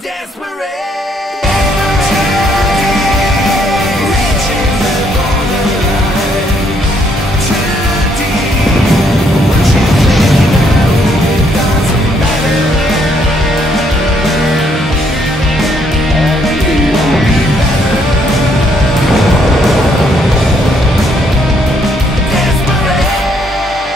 Desperate.